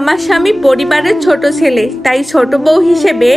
আমার স্বামী পরিবারের ছোট ছেলে, তাই ছোট বউ হিসেবে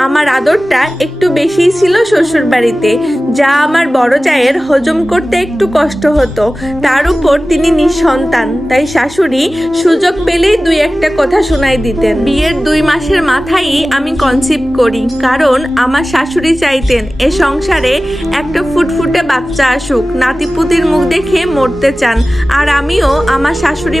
আমার আদরটা একটু বেশিই ছিল শ্বশুর বাড়িতে যা আমার বড় জায়ের হজম করতে একটু কষ্ট হতো। তার উপর তিনি নিঃসন্তান, তাই শাশুড়ি সুযোগ পেলেই দুই একটা কথা শোনাই দিতেন। বিয়ের দুই মাসের মাথায় আমি কনসিভ করি, কারণ আমার শাশুড়ি চাইতেন এ সংসারে একটা ফুটফুটে বাচ্চা আসুক, নাতিপুতির মুখ দেখে মরতে চান। আর আমিও আমার শাশুড়ি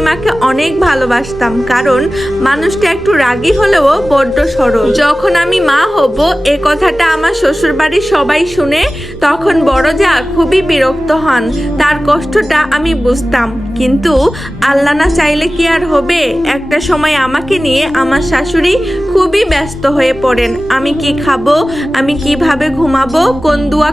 মাকে অনেক ভালোবাসতাম, কারণ মানুষটা একটু রাগী হলেও বড্ড সরল। যখন আমি মা হব, এ কথাটা আমার শ্বশুর বাড়ির সবাই শুনে তখন বড় যা খুবই বিরক্ত হন। তার কষ্টটা আমি বুঝতাম। কিন্তু আল্লাহ না চাইলে কি আর হবে? একটা সময় আমাকে নিয়ে আমার শাশুড়ি খুবই ব্যস্ত হয়ে পড়েন। আমি কি খাব? আমি কীভাবে ঘুমাবো? কোন দুয়া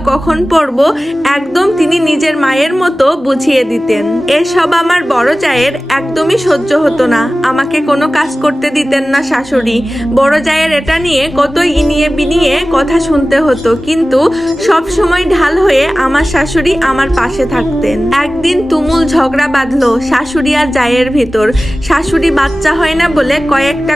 কখন পড়ব? একদম তিনি নিজের মায়ের মতো বুঝিয়ে দিতেন। এসব আমার বড় জায়ের একদমই সহ্য হতো না। আমাকে কোনো কাজ করতে দিতেন না শাশুড়ি। বড় জায়ের এটা নিয়ে কত ইনিয়ে বিনিয়ে কথা শুনতে হতো। কিন্তু সব সময় ঢাল হয়ে আমার শাশুড়ি আমার পাশে থাকতেন। একদিন তুমুল ঝগড়া বাঁধলো শাশুড়ি আর জায়ের ভিতর। শাশুড়ি বাচ্চা হয় না বলে কয়েকটা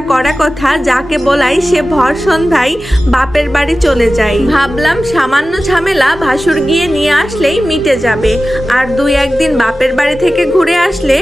কড়া কথা যাকে বলাই সে ভর সন্ধ্যায় বাপের বাড়ি চলে যায়। ভাবলাম সামান্য ঝামেলা ভাসুর গিয়ে নিয়ে আসলেই মিটে যাবে। আর দুই একদিন বাপের বাড়ি থেকে ঘুরে আসলে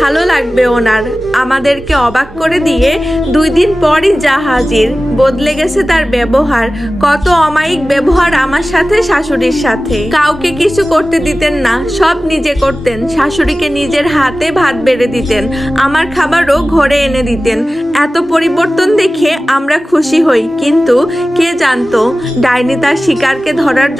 ভালো লাগবে ওনার। আমাদেরকে অবাক করে দিয়ে দুই দিন পরই যা হাজির বদলে গেছে তার ব্যবহার। কত অমায়িক ব্যবহার আমার সাথে, শাশুড়ির সাথে। কাউকে কিছু করতে দিতেন না, সব নিজে করতেন। শাশুড়িকে নিজের হাতে ভাত বেড়ে দিতেন, আমার খাবারও ঘরে এনে দিতেন। এত পরিবর্তন দেখে আমরা খুশি হই, কিন্তু কে জানতো, ডাইনি তার শিকারকে ধরার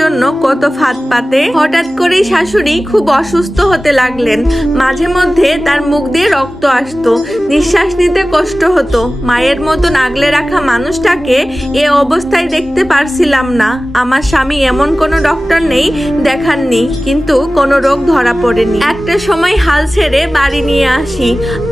জন্য কত ফাঁদ পাতে? হঠাৎ করেই শাশুড়ি খুব অসুস্থ হতে লাগলেন। মাঝে মধ্যে তার মুখ দিয়ে রক্ত আসতো। নিঃশ্বাস নিতে কষ্ট হতো। মায়ের মতন আগলে রাখা মানুষটাকে এ অবস্থায় দেখতে পারছিলাম না। আমার স্বামী এমন কোনো ডক্টর নেই দেখাননি, কিন্তু কোনো রোগ ধরা পড়েনি। একটা সময় হাল ছেড়ে বাড়ি নিয়ে আসি।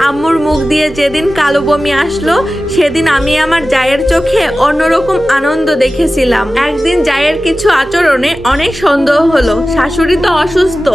আম্মুর মুখ দিয়ে যেদিন কালো বমি আসলো, সেদিন আমি আমার জায়ের চোখে অন্যরকম আনন্দ দেখেছিলাম। একদিন জায়ের কিছু আচরণে অনেক সন্দেহ হলো। শাশুড়ি তো অসুস্থ,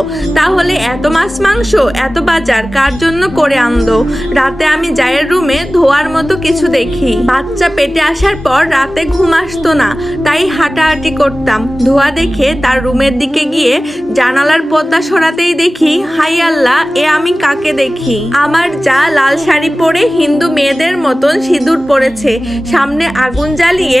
তাহলে এত মাছ মাংস এত বাজার, কার জন্য করে আনলো? রাতে আমি জায়ের রুমে ধোয়ার মতো কিছু দেখি। বাচ্চা পেটে আসার পর রাতে ঘুম আসতো না, তাই হাঁটাহাঁটি করতাম। ধোয়া দেখে তার রুমের দিকে গিয়ে জানালার পর্দা সরাতেই দেখি, হাই আল্লাহ, এ আমি কাকে দেখি? আমার যা লাল শাড়ি পরে হিন্দু মেয়েদের মতন সিঁদুর পরেছে সামনে আগুন জ্বালিয়ে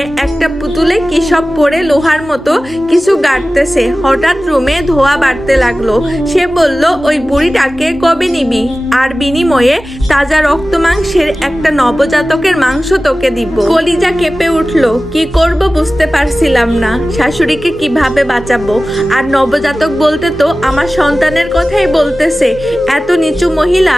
একটা পুতুলে কি সব পরে লোহার মতো কিছু গাড়তেছে হঠাৎ রুমে ধোয়া বাড়তে লাগল। সে বলল, ওই বুড়িটাকে কবে নিবি? আর বিনিময়ে তাজা রক্ত মাংসের একটা নবজাতকের মাংস তোকে দিব। কলিজা কেঁপে উঠল, কি করব বুঝতে পারছিলাম না। শাশুড়িকে কীভাবে বাঁচাবো? আর নবজাতক বলতে তো আমার সন্তানের কথাই বলতেছে। এত নিচু মহিলা,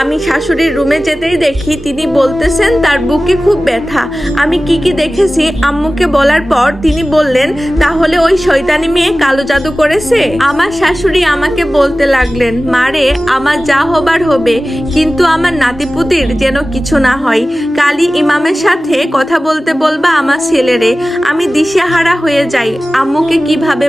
আমি শাশুড়ির রুমে যেতেই দেখি তিনি বলতেছেন তার বুকে খুব ব্যথা। আমি কি কি দেখেছি আম্মুকে বলার পর তিনি বললেন, তাহলে ওই শয়তানি মেয়ে কালো জাদু করেছে? আমার শাশুড়ি আমাকে বলতে লাগলেন মারে আমার যা হবার হবে। কিন্তু আমার নাতিপুতির যেন কিছু না হয়। কালি ইমামের সাথে কথা বলতে বলবা আমার ছেলেরে। আমি দিশেহারা হয়ে যাই, আম্মুকে কীভাবে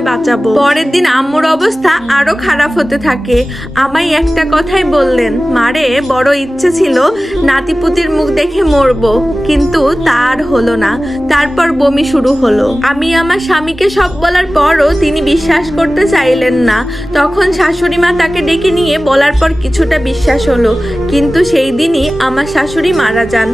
বাঁচাবো? পরের দিন আম্মুর অবস্থা আরও খারাপ হতে থাকে। আমায় একটা কথাই বললেন, মারে, বড় ইচ্ছে ছিল নাতিপুতির মুখ দেখে মরবো, কিন্তু তার হলো না। তারপর বমি শুরু হলো। আমি আমার স্বামীকে সব বলার পরও তিনি বিশ্বাস করতে চাইলেন না। তখন শাশুড়ি মা তাকে ডেকে নিয়ে বলার পর কিছুটা বিশ্বাস হলো। কিন্তু সেই দিনই আমার শাশুড়ি মারা যান।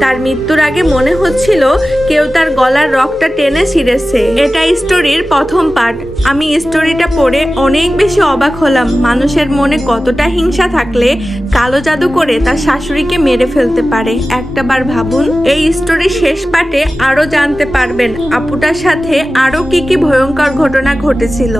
তার মৃত্যুর আগে মনে হচ্ছিল কেউ তার গলার রকটা টেনে ছিঁড়েছে। এটা স্টোরির প্রথম পার্ট। আমি স্টোরিটা পড়ে অনেক বেশি অবাক হলাম। মানুষের মনে কতটা হিংসা থাকলে কালো জাদু করে তার শাশুড়িকে মেরে ফেলতে পারে। একটাবার ভাবুন, এই স্টোরির শেষ পার্টে আরও জানতে পারবেন। আপুটার সাথে আরও কি কি ভয়ঙ্কর ঘটনা ঘটেছিল।